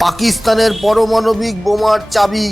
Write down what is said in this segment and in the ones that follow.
পাকিস্তানের পারমাণবিক বোমার চাবি।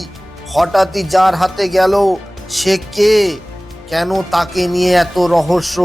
হঠাৎই যার হাতে গেল, সে কে? কেন তাকে নিয়ে এত রহস্য?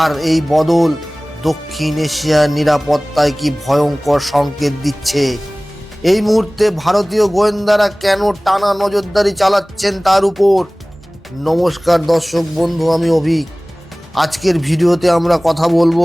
আর এই বদল দক্ষিণ এশিয়ার নিরাপত্তায় কি ভয়ঙ্কর সংকেত দিচ্ছে? এই মুহূর্তে ভারতীয় গোয়েন্দারা কেন টানা নজরদারি চালাচ্ছেন তার উপর? নমস্কার দর্শক বন্ধু, আমি অভিক। আজকের ভিডিওতে আমরা কথা বলব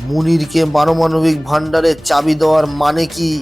মুনিরকে পারমাণবিক ভাণ্ডারের চাবি দেওয়ার মানে কি?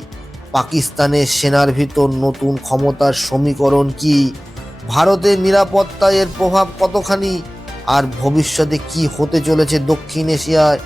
পাকিস্তানের সেনার ভিতর নতুন ক্ষমতার সমীকরণ কি? ভারতের নিরাপত্তায় এর প্রভাব কতখানি? আর ভবিষ্যতে কি হতে চলেছে দক্ষিণ এশিয়ায়?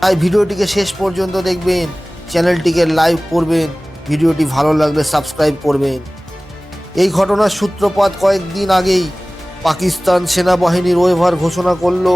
তাই ভিডিওটিকে শেষ পর্যন্ত দেখবেন, চ্যানেলটিকে লাইক করবেন, ভিডিওটি ভালো লাগলে সাবস্ক্রাইব করবেন। এই ঘটনার সূত্রপাত কয়েকদিন আগেই পাকিস্তান সেনাবাহিনীর ওয়েভার ঘোষণা করল,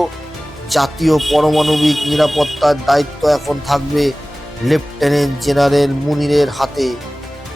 জাতীয় পারমাণবিক নিরাপত্তার দায়িত্ব এখন থাকবে লেফটেন্যান্ট জেনারেল মুনিরের হাতে।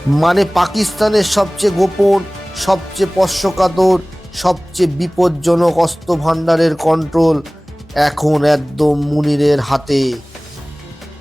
মানে পাকিস্তানের সবচেয়ে গোপন, সবচেয়ে স্পর্শকাতর সবচেয়ে বিপজ্জনক অস্ত্র ভাণ্ডারের কন্ট্রোল এখন একদম মুনিরের হাতে।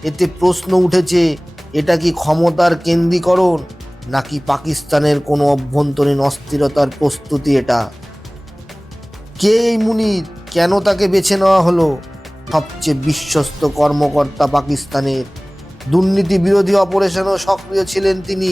এতে প্রশ্ন উঠেছে, এটা কি ক্ষমতার কেন্দ্রীকরণ, নাকি পাকিস্তানের কোনো অভ্যন্তরীণ অস্থিরতার প্রস্তুতি এটা? কে এই মুনির? কেন তাকে বেছে নেওয়া হলো? সবচেয়ে বিশ্বস্ত কর্মকর্তা পাকিস্তানের দুর্নীতি বিরোধী অপারেশনেও সক্রিয় ছিলেন তিনি।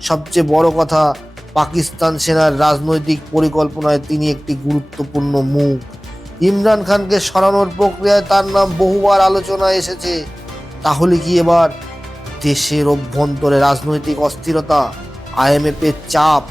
সবচেয়ে বড় কথা, পাকিস্তান সেনার রাজনৈতিক পরিকল্পনায় তিনি একটি গুরুত্বপূর্ণ মুখ। ইমরান খানকে সরানোর প্রক্রিয়ায় তার নাম বহুবার আলোচনায় এসেছে। তাহলে কি এবার দেশের অভ্যন্তরে রাজনৈতিক অস্থিরতা, আইএমএফের চাপ,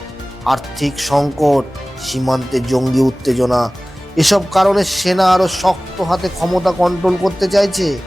আর্থিক সংকট, সীমান্তে জঙ্গি উত্তেজনা, এসব কারণে সেনা আরও শক্ত হাতে ক্ষমতা কন্ট্রোল করতে চাইছে?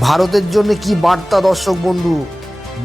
ভারতের জন্য কি বার্তা, দর্শক বন্ধু?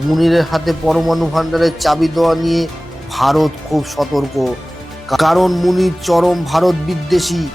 মুনিরের হাতে পরমাণু ভাণ্ডারের চাবি দেওয়া নিয়ে ভারত খুব সতর্ক। কারণ মুনির চরম ভারত বিদ্বেষী।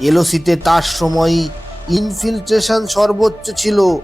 এলওসিতে তার সময়ই ইনফিলট্রেশন সর্বোচ্চ ছিল।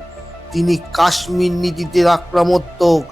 তিনি কাশ্মীর নীতিতে আক্রমণাত্মক।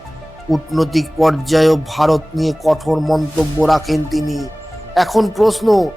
কূটনৈতিক পর্যায়েও ভারত নিয়ে কঠোর মন্তব্য রাখেন তিনি। এখন প্রশ্ন,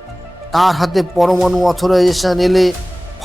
তার হাতে পরমাণু অথরাইজেশন এলে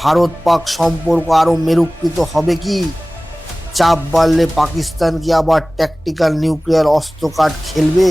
ভারত পাক সম্পর্ক আরও মেরুকৃত হবে কি? চাপ বাড়লে পাকিস্তান কি আবার ট্যাকটিক্যাল নিউক্লিয়ার অস্ত্র কার্ড খেলবে?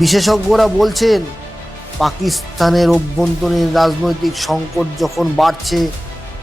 বিশেষজ্ঞরা বলছেন, পাকিস্তানের অভ্যন্তরীণ রাজনৈতিক সংকট যখন বাড়ছে,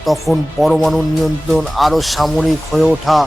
তখন পরমাণু নিয়ন্ত্রণ আরও সামরিক হয়ে ওঠা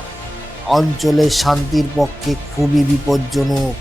অঞ্চলে শান্তির পক্ষে খুবই বিপজ্জনক।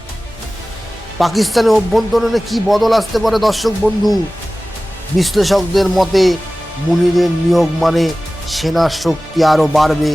পাকিস্তানের অভ্যন্তরীণে কি বদল আসতে পারে দর্শক বন্ধু? বিশ্লেষকদের মতে মুনিরের নিয়োগ মানে সেনার শক্তি আরও বাড়বে,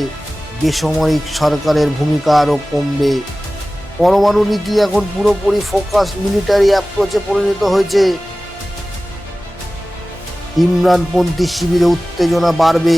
বেসামরিক সরকারের ভূমিকা আরও কমবে। পরমাণু নীতি এখন পুরোপুরি ফোকাস মিলিটারি অ্যাপ্রোচে পরিণত হয়েছে। ইমরানপন্থী শিবিরে উত্তেজনা বাড়বে,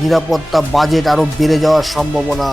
নিরাপত্তা বাজেট আরও বেড়ে যাওয়ার সম্ভাবনা।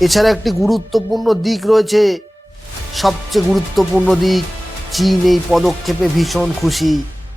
এছাড়া একটি গুরুত্বপূর্ণ দিক রয়েছে। সবচেয়ে গুরুত্বপূর্ণ দিক, চীন এই পদক্ষেপে ভীষণ খুশি,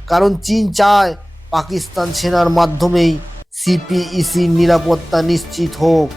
কারণ চীন চায় পাকিস্তান সেনার মাধ্যমেই সিপিইসির নিরাপত্তা নিশ্চিত হোক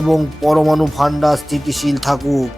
এবং পরমাণু ভাণ্ডার স্থিতিশীল থাকুক।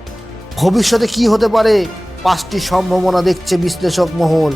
ভবিষ্যতে কি হতে পারে? পাঁচটি সম্ভাবনা দেখছে বিশ্লেষক মহল।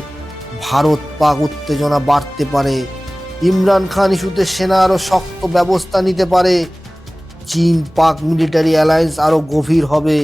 ভারত পাক উত্তেজনা বাড়তে পারে। ইমরান খান ইস্যুতে সেনা আরও শক্ত ব্যবস্থা নিতে পারে। চীন পাক মিলিটারি অ্যালায়েন্স আরও গভীর হবে।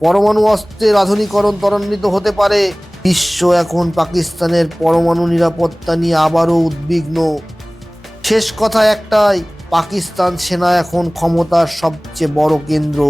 পরমাণু অস্ত্রের আধুনিকরণ ত্বরান্বিত হতে পারে। বিশ্ব এখন পাকিস্তানের পরমাণু নিরাপত্তা নিয়ে আবারও উদ্বিগ্ন। শেষ কথা একটাই, পাকিস্তান সেনা এখন ক্ষমতার সবচেয়ে বড় কেন্দ্র।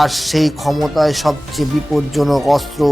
আর সেই ক্ষমতায় সবচেয়ে বিপজ্জনক অস্ত্র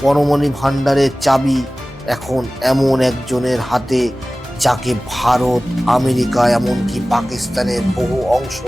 পরমাণু ভাণ্ডারের চাবি এখন এমন একজনের হাতে, যাকে ভারত, আমেরিকা, এমনকি পাকিস্তানের বহু অংশ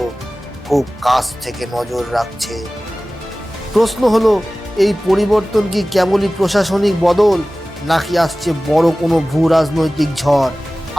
খুব কাছ থেকে নজর রাখছে। প্রশ্ন হলো এই পরিবর্তন কি কেবলই প্রশাসনিক বদল, নাকি আসছে বড় কোনো ভূ রাজনৈতিক ঝড়?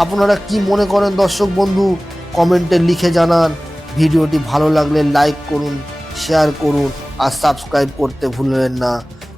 আপনারা কি মনে করেন দর্শক বন্ধু? কমেন্টে লিখে জানান। ভিডিওটি ভালো লাগলে লাইক করুন, শেয়ার করুন, আর সাবস্ক্রাইব করতে ভুলবেন না।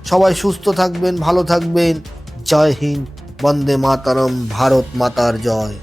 সবাই সুস্থ থাকবেন, ভালো থাকবেন। জয় হিন্দ, বন্দে মাতারম, ভারত মাতার জয়।